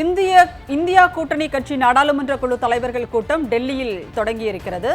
இந்திய இந்தியா கூட்டணி கட்சி நாடாளுமன்ற குழு தலைவர்கள் கூட்டம் டெல்லியில் தொடங்கியிருக்கிறது.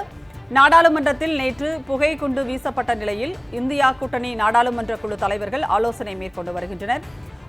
நாடாளுமன்றத்தில் நேற்று புகை குண்டு வீசப்பட்ட நிலையில் இந்தியா கூட்டணி நாடாளுமன்ற குழு தலைவர்கள் ஆலோசனை மேற்கொண்டு வருகின்றனர்.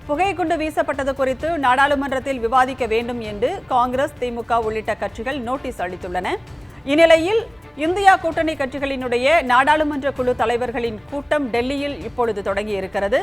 புகை குண்டு வீசப்பட்டது குறித்து நாடாளுமன்றத்தில் விவாதிக்க வேண்டும் என்று காங்கிரஸ் திமுக உள்ளிட்ட கட்சிகள் நோட்டீஸ் அளித்துள்ளன. இந்நிலையில் இந்தியா கூட்டணி கட்சிகளினுடைய நாடாளுமன்ற குழு தலைவர்களின் கூட்டம் டெல்லியில் இப்பொழுது தொடங்கியிருக்கிறது.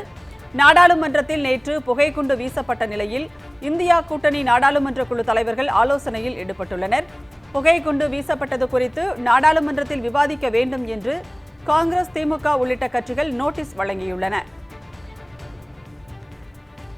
நாடாளுமன்றத்தில் நேற்று புகைக்குண்டு வீசப்பட்ட நிலையில் இந்தியா கூட்டணி நாடாளுமன்ற குழு தலைவர்கள் ஆலோசனையில் ஈடுபட்டுள்ளனர். புகைக்குண்டு வீசப்பட்டது குறித்து நாடாளுமன்றத்தில் விவாதிக்க வேண்டும் என்று காங்கிரஸ் திமுக உள்ளிட்ட கட்சிகள் நோட்டீஸ் வழங்கியுள்ளன.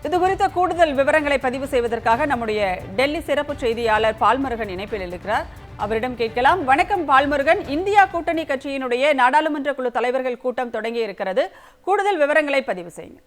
இதுகுறித்த கூடுதல் விவரங்களை பதிவு செய்வதற்காக நம்முடைய டெல்லி சிறப்பு செய்தியாளர் பால்முருகன் இணைப்பில் இருக்கிறார். அவரிடம் கேட்கலாம். வணக்கம் பால்முருகன். இந்தியா கூட்டணி கட்சியினுடைய நாடாளுமன்ற குழு தலைவர்கள் கூட்டம் தொடங்கி இருக்கிறது கூடுதல் விவரங்களை பதிவு செய்யுங்கள்.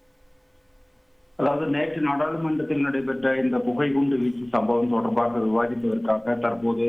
அதாவது நேற்று நாடாளுமன்றத்தில் நடைபெற்ற இந்த புகை குண்டு வீச்சு சம்பவம் தொடர்பாக விவாதிப்பதற்காக தற்போது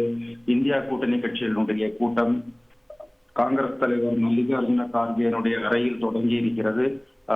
இந்தியா கூட்டணி கட்சியினுடைய கூட்டம் காங்கிரஸ் தலைவர் மல்லிகார்ஜுன கார்கேனுடைய அறையில் தொடங்கி இருக்கிறது.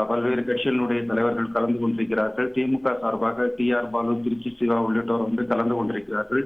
பல்வேறு கட்சிகளினுடைய தலைவர்கள் கலந்து கொண்டிருக்கிறார்கள். திமுக சார்பாக டி ஆர் பாலு திருச்சி சிவா உள்ளிட்டோர் வந்து கலந்து கொண்டிருக்கிறார்கள்.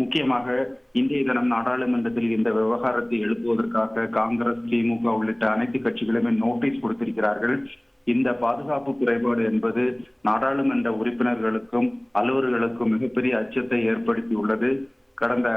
முக்கியமாக இந்திய தினம் நாடாளுமன்றத்தில் இந்த விவகாரத்தை எழுப்புவதற்காக காங்கிரஸ் திமுக உள்ளிட்ட அனைத்து கட்சிகளுமே நோட்டீஸ் கொடுத்திருக்கிறார்கள். இந்த பாதுகாப்பு குறைபாடு என்பது நாடாளுமன்ற உறுப்பினர்களுக்கும் அலுவலர்களுக்கும் மிகப்பெரிய அச்சத்தை ஏற்படுத்தியுள்ளது. கடந்த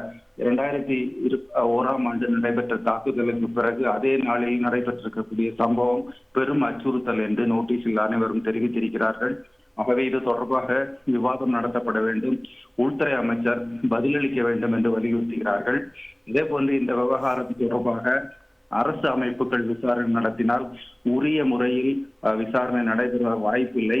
இரண்டாயிரத்தி இரு ஓராம் ஆண்டு நடைபெற்ற தாக்குதலுக்கு பிறகு அதே நாளில் நடைபெற்றிருக்கக்கூடிய சம்பவம் பெரும் அச்சுறுத்தல் என்று நோட்டீஸில் அனைவரும் தெரிவித்திருக்கிறார்கள். ஆகவே இது தொடர்பாக விவாதம் நடத்தப்பட வேண்டும். உள்துறை அமைச்சர் பதிலளிக்க வேண்டும் என்று வலியுறுத்துகிறார்கள். இதே போன்று இந்த விவகாரம் தொடர்பாக அரசு அமைப்புகள் விசாரணை நடத்தினால் உரிய முறையில் விசாரணை நடைபெற வாய்ப்பில்லை.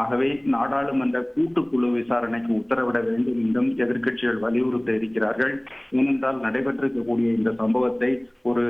ஆகவே நாடாளுமன்ற கூட்டுக்குழு விசாரணைக்கு உத்தரவிட வேண்டும் என்றும் எதிர்க்கட்சிகள் வலியுறுத்த இருக்கிறார்கள். ஏனென்றால் நடைபெற்றிருக்கக்கூடிய இந்த சம்பவத்தை ஒரு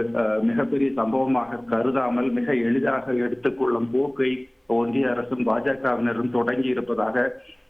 மிகப்பெரிய சம்பவமாக கருதாமல் மிக எளிதாக எடுத்துக்கொள்ளும் போக்கை ஒன்றிய அரசும் பாஜகவினரும் தொடங்கி இருப்பதாக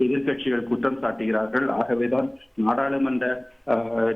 எதிர்க்கட்சிகள் குற்றம் சாட்டுகிறார்கள். ஆகவேதான் நாடாளுமன்ற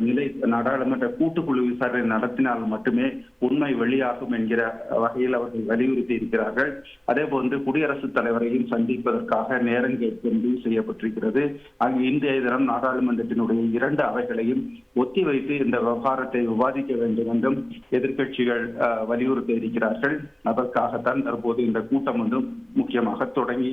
நிலை நாடாளுமன்ற கூட்டுக்குழு விசாரணை நடத்தினால் மட்டுமே உண்மை வெளியாகும் என்கிற வகையில் அவர்கள் வலியுறுத்தி இருக்கிறார்கள். அதே போன்று குடியரசுத் தலைவரையும் சந்திப்பதற்கு நேரம் கேட்க முடிவு செய்யப்பட்டிருக்கிறது. அங்கு இன்றைய தினம் நாடாளுமன்றத்தினுடைய இரண்டு அவைகளையும் ஒத்திவைத்து இந்த விவகாரத்தை விவாதிக்க வேண்டும் என்றும் எதிர்கட்சிகள் வலியுறுத்தி இருக்கிறார்கள். அதற்காகத்தான் தற்போது இந்த கூட்டம் வந்து முக்கியமாக தொடங்கி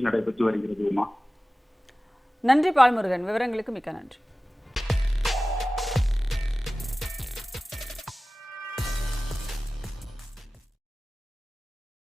நடைபெற்று வருகிறது உமா. நன்றி பால்முருகன். விவரங்களுக்கு மிக்க நன்றி.